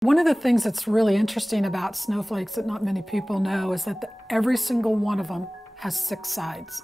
One of the things that's really interesting about snowflakes that not many people know is that the, every single one of them has six sides.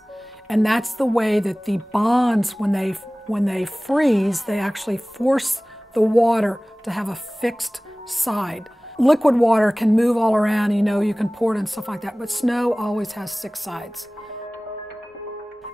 And that's the way that the bonds, when they, when they freeze, they actually force the water to have a fixed side. Liquid water can move all around, you know, you can pour it and stuff like that, but snow always has six sides.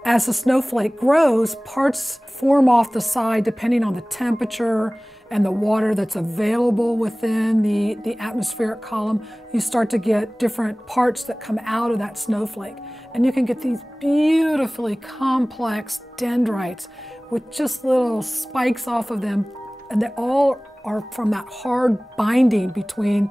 As the snowflake grows, parts form off the side depending on the temperature and the water that's available within the, the atmospheric column. You start to get different parts that come out of that snowflake. And you can get these beautifully complex dendrites with just little spikes off of them. And they all are from that hard binding between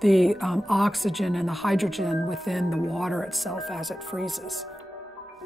the um, oxygen and the hydrogen within the water itself as it freezes.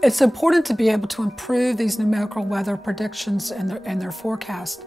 It's important to be able to improve these numerical weather predictions and their, and their forecast.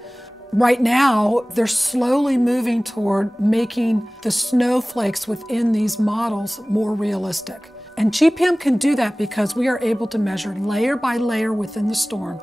Right now, they're slowly moving toward making the snowflakes within these models more realistic. And GPM can do that because we are able to measure layer by layer within the storm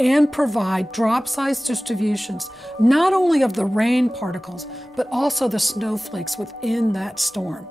and provide drop size distributions, not only of the rain particles, but also the snowflakes within that storm.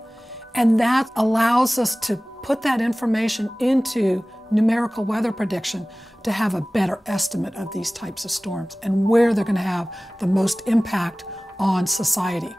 And that allows us to put that information into numerical weather prediction to have a better estimate of these types of storms and where they're going to have the most impact on society.